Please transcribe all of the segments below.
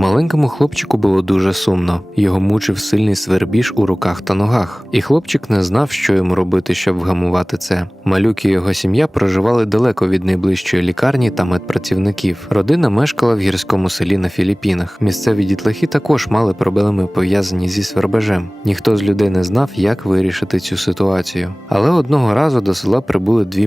Маленькому хлопчику було дуже сумно. Його мучив сильний свербіж у руках та ногах, і хлопчик не знав, що йому робити, щоб вгамувати це. Малюк і його сім'я проживали далеко від найближчої лікарні та медпрацівників. Родина мешкала в гірському селі на Філіппінах. Місцеві дітлахи також мали проблеми пов'язані зі свербежем. Ніхто з людей не знав, як вирішити цю ситуацію. Але одного разу до села прибули дві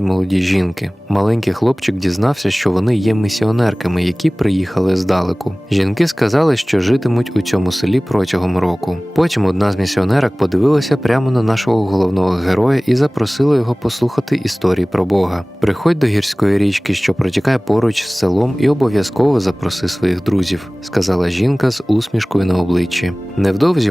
молоді жінки. Маленький хлопчик дізнався, що вони є місіонерками, які приїхали здалеку. Жінки сказали, що житимуть у цьому селі протягом року. Потім одна з місіонерок подивилася прямо на нашого головного героя і запросила його послухати історії про Бога. Приходь до гірської річки, що протікає поруч з селом, і обов'язково запроси своїх друзів, сказала жінка з усмішкою на обличчі. Невдовзі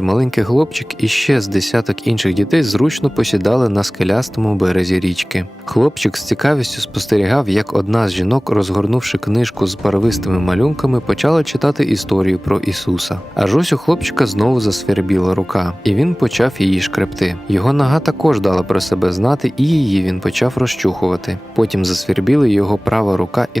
маленький хлопчик і ще з десяток інших дітей зручно посідали на скелястому березі річки. Хлопчик з цікавістю спостерігав, як одна з жінок, розгорнувши книжку з барвистими малюнками, почала читати історію про Ісуса. Аж ось у хлопчика знову засвірбіла рука, і він почав її шкребти. Його нога також дала про себе знати, і її він почав розчухувати. Потім засвірбіли його права рука і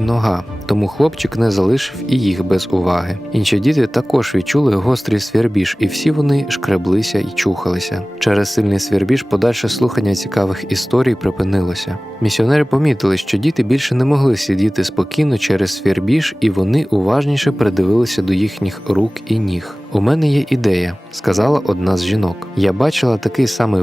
нога, тому хлопчик не залишив і їх без уваги. Інші діти також відчули гострий свірбіж, і всі вони шкреблися і чухалися. Через сильний свірбіж подальше слухання цікавих історій припинилося. Місіонери помітили, що діти більше не могли сидіти спокійно через свірбіж, і вони уважніше придивилися до їхніх рук і ніг. У мене є ідея, сказала одна з жінок. Я бачила такий самий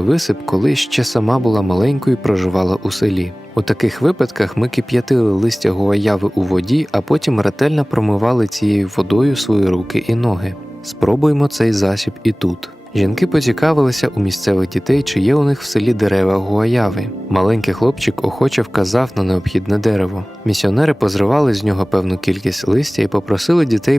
висип, коли ще сама була маленькою і проживала у селі. У таких випадках ми кип'ятили листя гуаяви у воді, а потім ретельно промивали цією водою свої руки і ноги. Спробуємо цей засіб і тут. Жінки поцікавилися у місцевих дітей, чи є у них в селі дерева гуаяви. Маленький хлопчик охоче вказав на необхідне дерево. Місіонери позривали з нього певну кількість листя і попросили дітей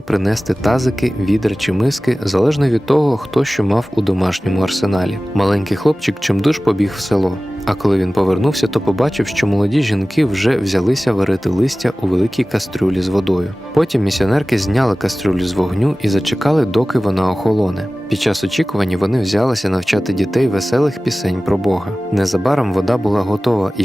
принести тазики, відра чи миски, залежно від того, хто що мав у домашньому арсеналі. Маленький хлопчик чимдуж побіг в село. А коли він повернувся, то побачив, що молоді жінки вже взялися варити листя у великій кастрюлі з водою. Потім місіонерки зняли кастрюлю з вогню і зачекали, доки вона охолоне. Під час очікування вони взялися навчати дітей веселих пісень про Бога. Незабаром вода була готова, і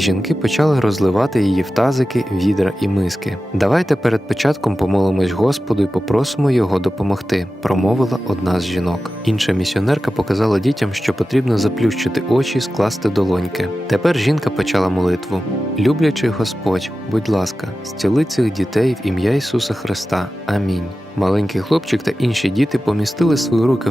жінки почали розливати її в тазики, відра і миски. Давайте перед початком помолимось Господу і попросимо його допомогти, промовила одна з жінок. Інша місіонерка показала дітям, що потрібно заплющити очі скласти долоньки. Тепер жінка почала молитву. Люблячий Господь, будь ласка, зціли цих дітей в ім'я Ісуса Христа. Амінь. Маленький хлопчик та інші діти помістили свої руки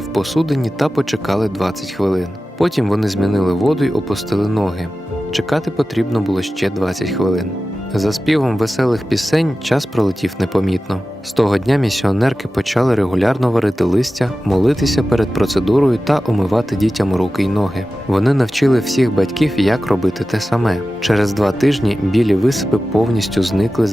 в посудині та почекали 20 хвилин. Потім вони змінили воду й опустили ноги. Чекати потрібно було ще 20 хвилин. За співом веселих пісень час пролетів непомітно. З того дня місіонерки почали регулярно варити листя, молитися перед процедурою та омивати дітям руки й ноги. Вони навчили всіх батьків, як робити те саме. Через два тижні білі висипи повністю зникли з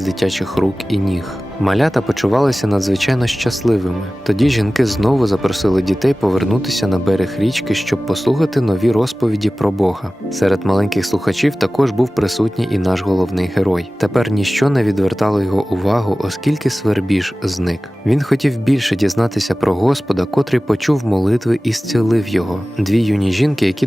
дитячих рук і ніг. Малята почувалися надзвичайно щасливими. Тоді жінки знову запросили дітей повернутися на берег річки, щоб послухати нові розповіді про Бога. Серед маленьких слухачів також був присутній і наш головний герой. Тепер ніщо не відвертало його увагу, оскільки свербіж зник. Він хотів більше дізнатися про Господа, котрий почув молитви і зцілив його. Дві юні жінки, які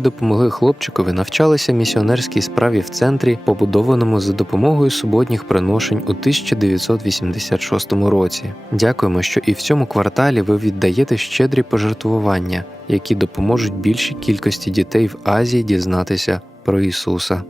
допомогли хлопчикові, навчалися місіонерській справі в центрі, побудованому за допомогою суботніх приношень у 1986 році. Дякуємо, що і в цьому кварталі ви віддаєте щедрі пожертвування, які допоможуть більшій кількості дітей в Азії дізнатися про Ісуса.